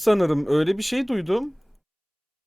sanırım öyle bir şey duydum.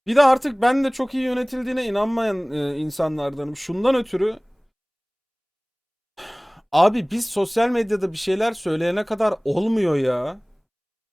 Bir de artık ben de çok iyi yönetildiğine inanmayan e, insanlardanım. Şundan ötürü abi biz sosyal medyada bir şeyler söyleyene kadar olmuyor ya.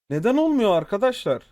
Neden olmuyor arkadaşlar?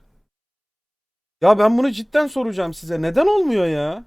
Ya ben bunu cidden soracağım size. Neden olmuyor ya?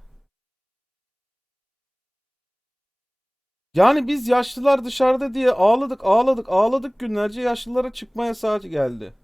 Yani biz yaşlılar dışarıda diye ağladık, ağladık, ağladık günlerce yaşlılara çıkma yasağı geldi.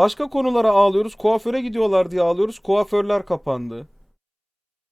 Başka konulara ağlıyoruz. Kuaföre gidiyorlar diye ağlıyoruz. Kuaförler kapandı.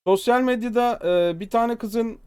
Sosyal medyada e, bir tane kızın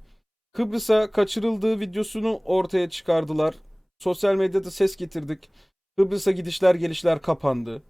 Kıbrıs'a kaçırıldığı videosunu ortaya çıkardılar. Sosyal medyada ses getirdik. Kıbrıs'a gidişler gelişler kapandı.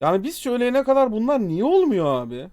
Yani biz söyleyene kadar bunlar niye olmuyor abi?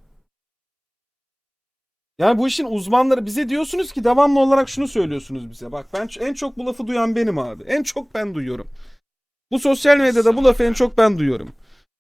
Yani bu işin uzmanları bize diyorsunuz ki devamlı olarak şunu söylüyorsunuz bize. Bak ben en çok bu lafı duyan benim abi. En çok ben duyuyorum. Bu sosyal medyada bu lafı en çok ben duyuyorum.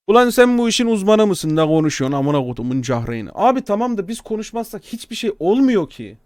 Ulan sen bu işin uzmanı mısın ne konuşuyorsun amına kodumun cahreyni. Abi tamam da biz konuşmazsak hiçbir şey olmuyor ki.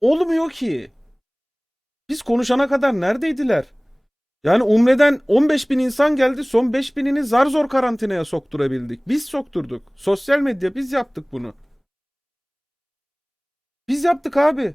Olmuyor ki. Biz konuşana kadar neredeydiler? Yani Umre'den 15 bin insan geldi. Son 5 binini zar zor karantinaya sokturabildik. Biz sokturduk. Sosyal medya biz yaptık bunu. Biz yaptık abi.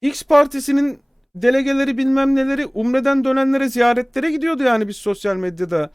X partisinin delegeleri bilmem neleri Umre'den dönenlere ziyaretlere gidiyordu yani biz sosyal medyada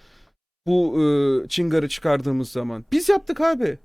bu e, çıngarı çıkardığımız zaman. Biz yaptık abi.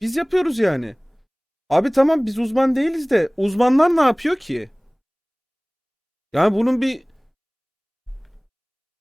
Biz yapıyoruz yani. Abi tamam biz uzman değiliz de uzmanlar ne yapıyor ki? Yani bunun bir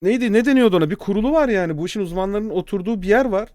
neydi ne deniyordu ona bir kurulu var yani bu işin uzmanların oturduğu bir yer var.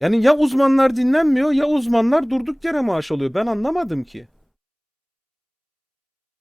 Yani ya uzmanlar dinlenmiyor ya uzmanlar durduk yere maaş alıyor. Ben anlamadım ki.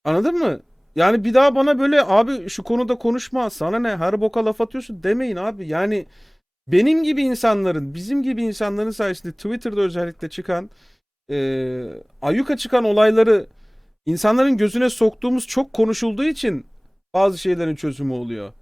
Anladın mı? Yani bir daha bana böyle abi şu konuda konuşma sana ne her boka laf atıyorsun demeyin abi. Yani benim gibi insanların bizim gibi insanların sayesinde Twitter'da özellikle çıkan e, ayyuka çıkan olayları insanların gözüne soktuğumuz çok konuşulduğu için bazı şeylerin çözümü oluyor.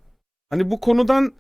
Hani bu konudan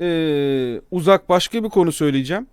e, uzak başka bir konu söyleyeceğim.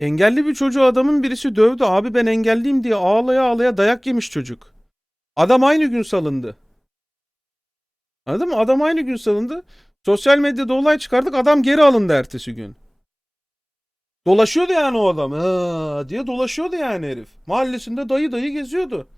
Engelli bir çocuğu adamın birisi dövdü. Abi ben engelliyim diye ağlaya ağlaya dayak yemiş çocuk. Adam aynı gün salındı. Anladın mı? Adam aynı gün salındı. Sosyal medyada olay çıkardık. Adam geri alındı ertesi gün. Dolaşıyordu yani o adam. Diye dolaşıyordu yani herif. Mahallesinde dayı dayı geziyordu.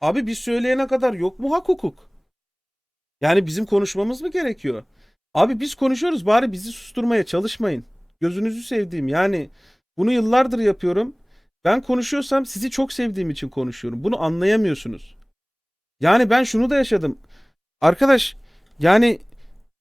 Abi biz söyleyene kadar yok mu hak hukuk? Yani bizim konuşmamız mı gerekiyor? Abi biz konuşuyoruz bari bizi susturmaya çalışmayın. Gözünüzü sevdiğim yani bunu yıllardır yapıyorum. Ben konuşuyorsam sizi çok sevdiğim için konuşuyorum. Bunu anlayamıyorsunuz. Yani ben şunu da yaşadım. Arkadaş yani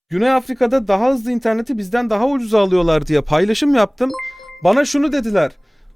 Güney Afrika'da daha hızlı interneti bizden daha ucuza alıyorlar diye paylaşım yaptım. Bana şunu dediler.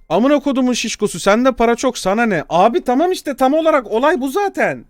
Amına kodumun şişkosu sende para çok sana ne? Abi tamam işte tam olarak olay bu zaten.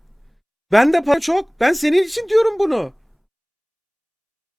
Bende para çok. Ben senin için diyorum bunu.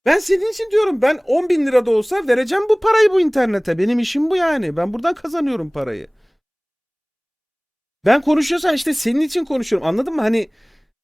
Ben senin için diyorum. Ben 10 bin lira da olsa vereceğim bu parayı bu internete. Benim işim bu yani. Ben buradan kazanıyorum parayı. Ben konuşuyorsam işte senin için konuşuyorum. Anladın mı? Hani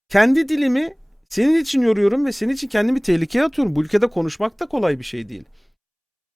kendi dilimi senin için yoruyorum ve senin için kendimi tehlikeye atıyorum. Bu ülkede konuşmak da kolay bir şey değil.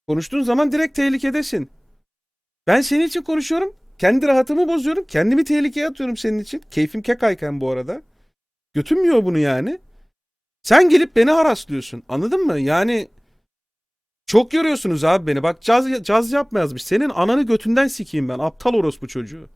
Konuştuğun zaman direkt tehlikedesin. Ben senin için konuşuyorum. Kendi rahatımı bozuyorum. Kendimi tehlikeye atıyorum senin için. Keyfim kekayken bu arada. Götürmüyor bunu yani. Sen gelip beni haraslıyorsun. Anladın mı? Yani çok yoruyorsunuz abi beni. Bak caz, caz yapma yazmış. Senin ananı götünden sikeyim ben. Aptal orospu çocuğu.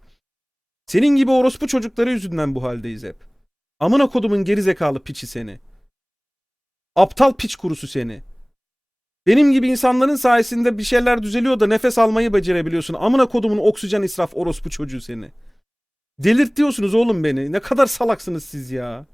Senin gibi orospu çocukları yüzünden bu haldeyiz hep. Amına kodumun gerizekalı piçi seni. Aptal piç kurusu seni. Benim gibi insanların sayesinde bir şeyler düzeliyor da nefes almayı becerebiliyorsun. Amına kodumun oksijen israf orospu çocuğu seni. Delirtiyorsunuz oğlum beni. Ne kadar salaksınız siz ya.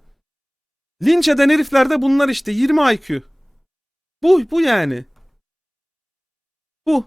Linç eden herifler de bunlar işte 20 IQ. Bu bu yani. Bu.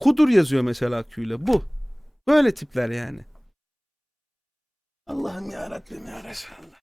Kudur yazıyor mesela Q ile. Bu. Böyle tipler yani. Allah'ım ya Rabbim ya Resulallah.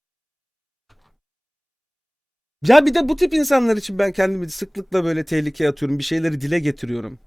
Ya bir de bu tip insanlar için ben kendimi sıklıkla böyle tehlikeye atıyorum. Bir şeyleri dile getiriyorum.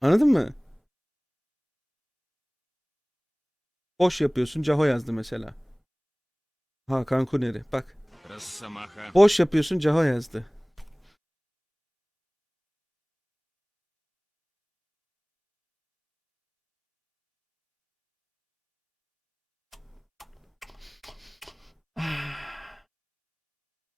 Anladın mı? Boş yapıyorsun. Caho yazdı mesela. Hakan Kuneri. Bak. Boş yapıyorsun. Caho yazdı.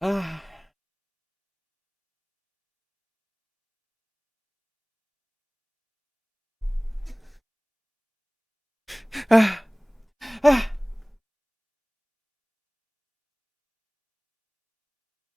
Ah. Ah. Ah.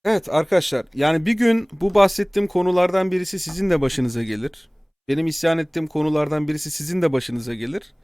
Evet arkadaşlar yani bir gün bu bahsettiğim konulardan birisi sizin de başınıza gelir. Benim isyan ettiğim konulardan birisi sizin de başınıza gelir.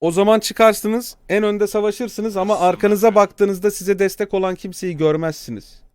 O zaman çıkarsınız en önde savaşırsınız ama arkanıza baktığınızda size destek olan kimseyi görmezsiniz.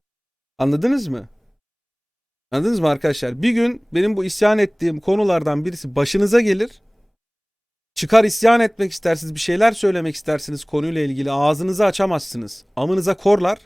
Anladınız mı? Anladınız mı arkadaşlar? Bir gün benim bu isyan ettiğim konulardan birisi başınıza gelir. Çıkar isyan etmek istersiniz, bir şeyler söylemek istersiniz konuyla ilgili. Ağzınızı açamazsınız. Amınıza korlar.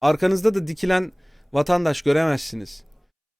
Arkanızda da dikilen vatandaş göremezsiniz.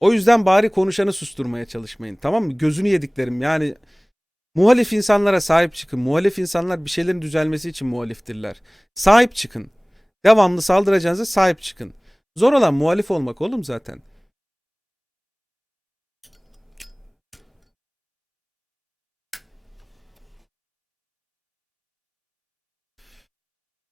O yüzden bari konuşanı susturmaya çalışmayın. Tamam mı? Gözünü yediklerim. Yani muhalif insanlara sahip çıkın. Muhalif insanlar bir şeylerin düzelmesi için muhaliftirler. Sahip çıkın. Devamlı saldıracağınıza sahip çıkın. Zor olan muhalif olmak oğlum zaten.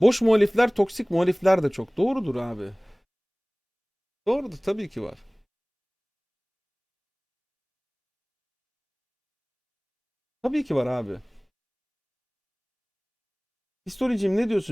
Boş muhalifler, toksik muhalifler de çok. Doğrudur abi. Doğrudur tabii ki var. Tabii ki var abi. Historicim ne diyorsun?